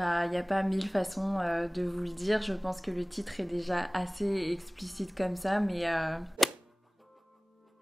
Bah, il n'y a pas mille façons euh, de vous le dire. Je pense que le titre est déjà assez explicite comme ça, mais euh,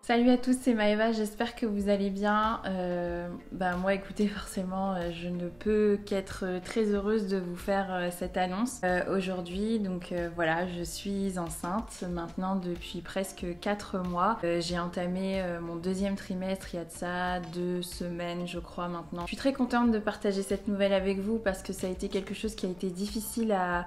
Salut à tous, c'est Maëva, j'espère que vous allez bien. Euh, bah moi écoutez, forcément, euh, je ne peux qu'être très heureuse de vous faire euh, cette annonce aujourd'hui. Donc voilà, je suis enceinte maintenant depuis presque 4 mois. J'ai entamé mon deuxième trimestre il y a de ça deux semaines je crois maintenant. Je suis très contente de partager cette nouvelle avec vous parce que ça a été quelque chose qui a été difficile à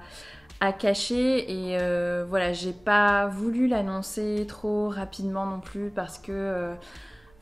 à cacher et euh, voilà j'ai pas voulu l'annoncer trop rapidement non plus parce que euh,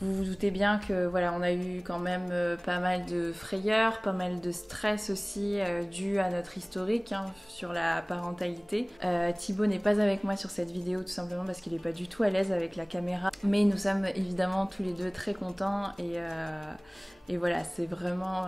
vous vous doutez bien que voilà on a eu quand même euh, pas mal de frayeurs, pas mal de stress aussi dû à notre historique hein, sur la parentalité. Thibaut n'est pas avec moi sur cette vidéo tout simplement parce qu'il est pas du tout à l'aise avec la caméra mais nous sommes évidemment tous les deux très contents et voilà c'est vraiment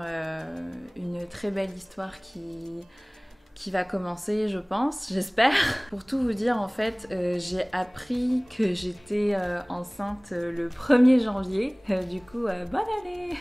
une très belle histoire qui qui va commencer, je pense, j'espère. Pour tout vous dire, en fait, euh, j'ai appris que j'étais euh, enceinte euh, le 1er janvier. du coup, bonne année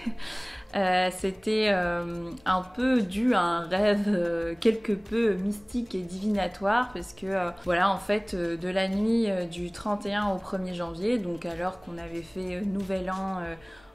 C'était un peu dû à un rêve quelque peu mystique et divinatoire parce que, voilà, en fait, de la nuit du 31 au 1er janvier, donc alors qu'on avait fait Nouvel An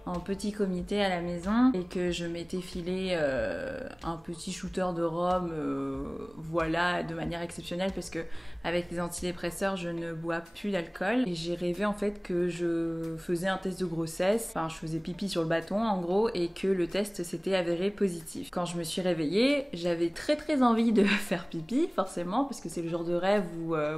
en petit comité à la maison et que je m'étais filé euh, un petit shooter de rhum, euh, voilà, de manière exceptionnelle parce que avec les antidépresseurs, je ne bois plus d'alcool. Et j'ai rêvé en fait que je faisais un test de grossesse, enfin je faisais pipi sur le bâton en gros et que le test s'était avéré positif. Quand je me suis réveillée, j'avais très très envie de faire pipi forcément parce que c'est le genre de rêve où euh,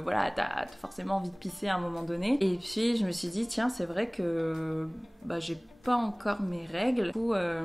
voilà, t'as forcément envie de pisser à un moment donné. Et puis je me suis dit tiens, c'est vrai que bah, j'ai pas encore mes règles. Du coup, euh,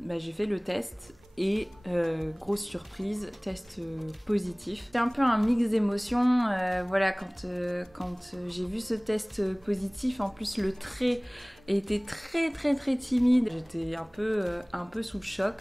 bah, j'ai fait le test et euh, grosse surprise, test euh, positif. C'est un peu un mix d'émotions. voilà, quand, quand j'ai vu ce test positif, en plus le trait était très très très timide. J'étais un peu un peu sous le choc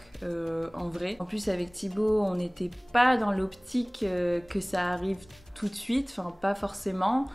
en vrai. En plus avec Thibaut, on n'était pas dans l'optique que ça arrive tout de suite, enfin pas forcément.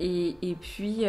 Et, puis,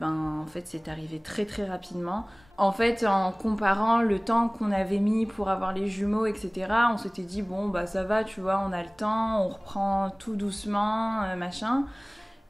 ben, en fait, c'est arrivé très très rapidement. En fait, en comparant le temps qu'on avait mis pour avoir les jumeaux, etc., on s'était dit, bon, bah ça va, tu vois, on a le temps, on reprend tout doucement, euh, machin.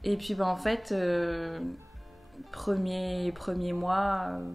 Et puis, bah en fait, euh, premier, premier mois, euh,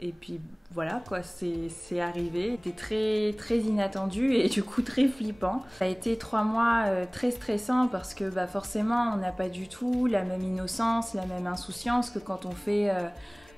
et puis voilà, quoi, c'est arrivé. C'était très, très inattendu et du coup très flippant. Ça a été trois mois très stressants parce que bah, forcément, on n'a pas du tout la même innocence, la même insouciance que quand on fait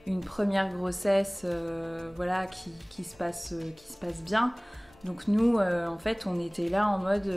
une première grossesse euh, voilà, qui, qui, se passe, euh, qui se passe bien. Donc nous, euh, en fait, on était là en mode...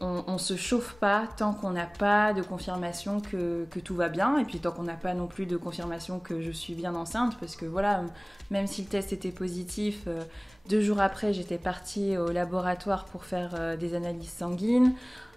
on, on, se chauffe pas tant qu'on n'a pas de confirmation que, tout va bien et puis tant qu'on n'a pas non plus de confirmation que je suis bien enceinte parce que voilà même si le test était positif deux jours après j'étais partie au laboratoire pour faire des analyses sanguines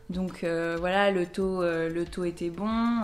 donc voilà le taux, le taux était bon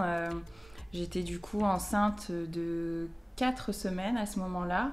J'étais du coup enceinte de 4 semaines à ce moment-là.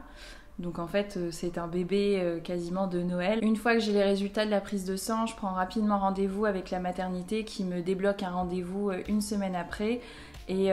Donc en fait, euh, c'est un bébé euh, quasiment de Noël. Une fois que j'ai les résultats de la prise de sang, je prends rapidement rendez-vous avec la maternité qui me débloque un rendez-vous euh, une semaine après. Et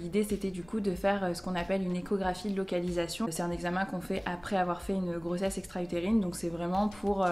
l'idée c'était du coup de faire ce qu'on appelle une échographie de localisation. C'est un examen qu'on fait après avoir fait une grossesse extra-utérine, donc c'est vraiment pour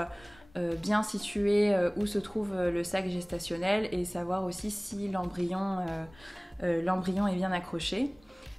bien situer où se trouve le sac gestationnel et savoir aussi si l'embryon l'embryon est bien accroché.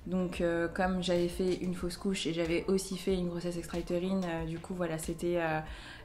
Donc euh, comme j'avais fait une fausse couche et j'avais aussi fait une grossesse extra-utérine, euh, du coup voilà, c'était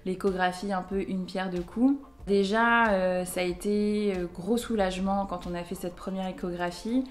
l'échographie un peu une pierre de coups. Déjà, ça a été gros soulagement quand on a fait cette première échographie.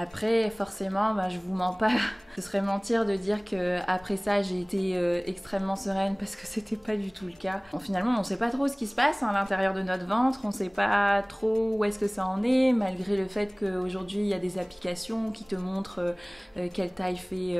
Après, forcément, bah, je vous mens pas. Ce serait mentir de dire que après ça, j'ai été euh, extrêmement sereine parce que c'était pas du tout le cas. finalement, on sait pas trop ce qui se passe à l'intérieur de notre ventre, on sait pas trop où est-ce que ça en est, malgré le fait qu'aujourd'hui il y a des applications qui te montrent euh, euh, quelle taille fait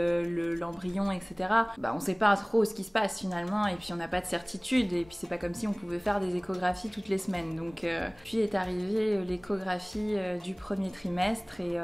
l'embryon, etc. Bah, on sait pas trop ce qui se passe finalement, et puis on n'a pas de certitude, et puis c'est pas comme si on pouvait faire des échographies toutes les semaines. Donc, puis est arrivée l'échographie du premier trimestre et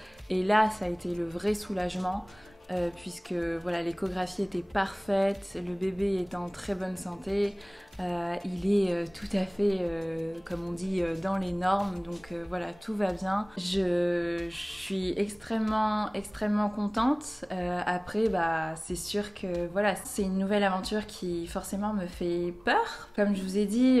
et là, ça a été le vrai soulagement. Euh, puisque voilà l'échographie était parfaite, le bébé était en très bonne santé, Euh, il est euh, tout à fait, euh, comme on dit, dans les normes. Donc voilà, tout va bien. Je, suis extrêmement, extrêmement contente. après, bah, c'est sûr que voilà, c'est une nouvelle aventure qui forcément me fait peur. Comme je vous ai dit,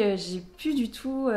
j'ai plus du tout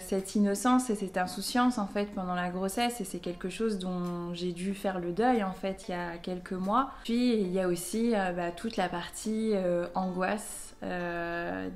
cette innocence et cette insouciance en fait pendant la grossesse. Et c'est quelque chose dont j'ai dû faire le deuil en fait il y a quelques mois. Puis il y a aussi bah, toute la partie angoisse euh,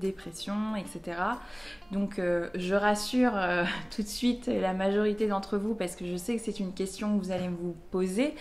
etc. Donc euh, je rassure euh, tout de suite la majorité d'entre vous parce que je sais que c'est une question que vous allez vous poser.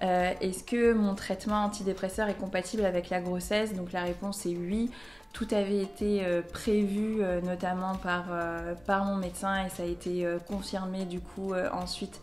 Est-ce que mon traitement antidépresseur est compatible avec la grossesse? Donc la réponse est oui. Tout avait été prévu notamment par, par mon médecin et ça a été confirmé du coup ensuite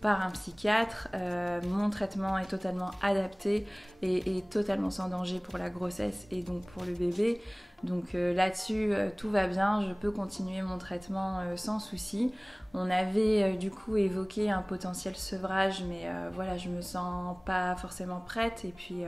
par un psychiatre. Euh, mon traitement est totalement adapté et, totalement sans danger pour la grossesse et donc pour le bébé. Donc euh, là-dessus, euh, tout va bien, je peux continuer mon traitement sans souci. On avait du coup évoqué un potentiel sevrage, mais voilà, je me sens pas forcément prête. Et puis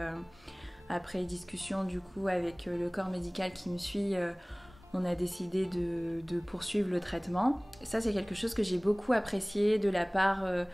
après discussion du coup avec le corps médical qui me suit, on a décidé de, poursuivre le traitement. Ça, c'est quelque chose que j'ai beaucoup apprécié de la part euh,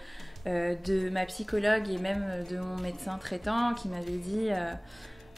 euh, de ma psychologue et même de mon médecin traitant qui m'avait dit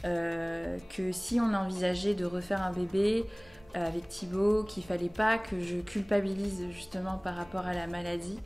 euh, que si on envisageait de refaire un bébé avec Thibaut, qu'il fallait pas que je culpabilise justement par rapport à la maladie.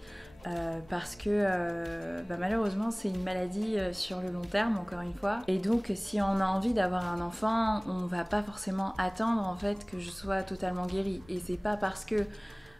Euh, parce que euh, bah, malheureusement c'est une maladie euh, sur le long terme encore une fois et donc si on a envie d'avoir un enfant on va pas forcément attendre en fait que je sois totalement guérie et c'est pas parce que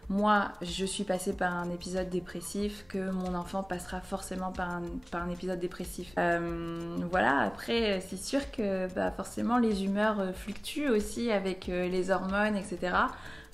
moi je suis passée par un épisode dépressif que mon enfant passera forcément par un, épisode dépressif voilà après c'est sûr que bah, forcément les humeurs fluctuent aussi avec les hormones etc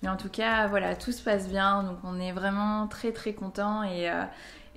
mais en tout cas, voilà, tout se passe bien. Donc on est vraiment très très content et, euh,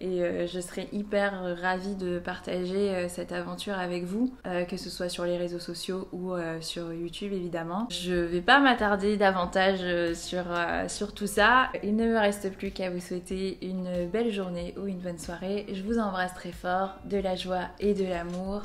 et euh, je serais hyper ravie de partager euh, cette aventure avec vous, que ce soit sur les réseaux sociaux ou sur YouTube évidemment. Je vais pas m'attarder davantage sur, sur tout ça. Il ne me reste plus qu'à vous souhaiter une belle journée ou une bonne soirée. Je vous embrasse très fort, de la joie et de l'amour.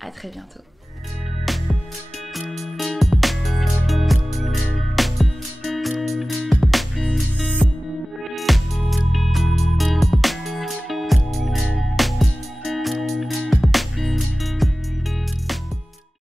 À très bientôt.